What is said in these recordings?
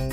Hey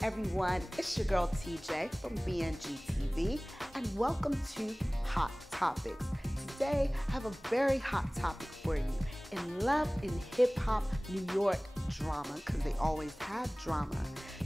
everyone, it's your girl TJ from BNG TV and welcome to Hot Topics. Today I have a very hot topic for you. In love in hip hop New York drama, because they always have drama,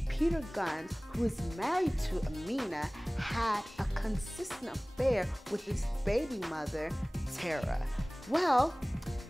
Peter Gunz, who is married to Amina, had a consistent affair with his baby mother, Tara. Well,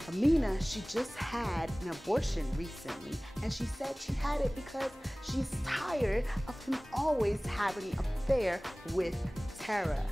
Amina, she just had an abortion recently, and she said she had it because she's tired of him always having an affair with Tara.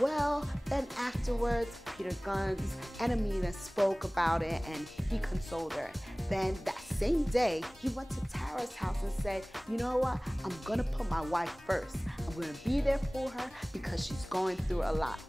Well, then afterwards, Peter Gunz and Amina spoke about it and he consoled her. Then that same day, he went to Tara's house and said, You know what? I'm gonna put my wife first. I'm gonna be there for her because she's going through a lot.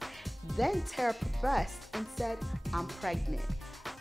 Then Tara professed and said, I'm pregnant.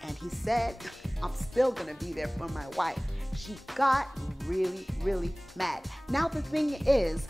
And he said, I'm still gonna be there for my wife. She got really, really mad. Now, the thing is,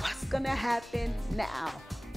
what's gonna happen now?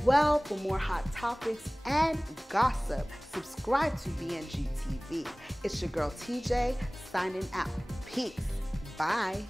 Well, for more hot topics and gossip, subscribe to BNG TV. It's your girl TJ signing out. Peace. Bye.